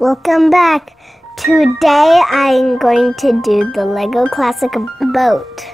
Welcome back. Today I'm going to do the Lego Classic boat.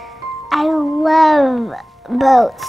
I love boats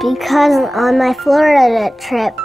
because on my Florida trip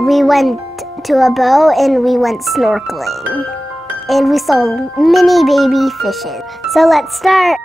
we went to a boat and we went snorkeling and we saw mini baby fishes. So let's start.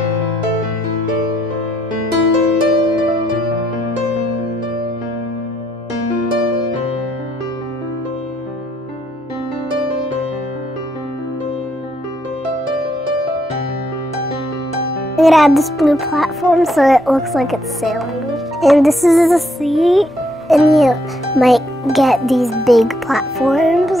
I'm gonna add this blue platform so it looks like it's sailing. And this is the sea, and you might get these big platforms.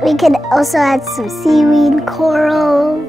We could also add some seaweed, coral,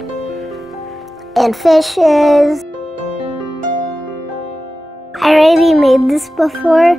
and fishes. I already made this before,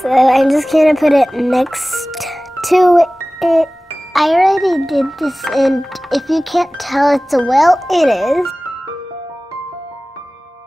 so I'm just gonna put it next to it. I already did this, and if you can't tell it's a whale, it is.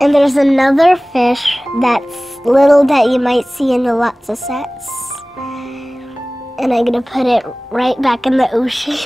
And there's another fish that's little that you might see in the lots of sets. And I'm gonna put it right back in the ocean.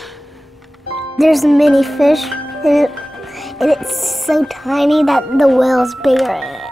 There's mini fish and, it, and it's so tiny that the whale's bigger in it.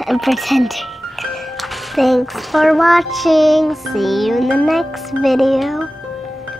I'm pretending. Thanks for watching. See you in the next video.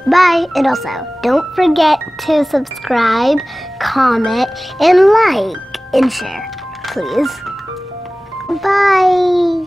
Bye. And also, don't forget to subscribe, comment, and like, and share please. Bye.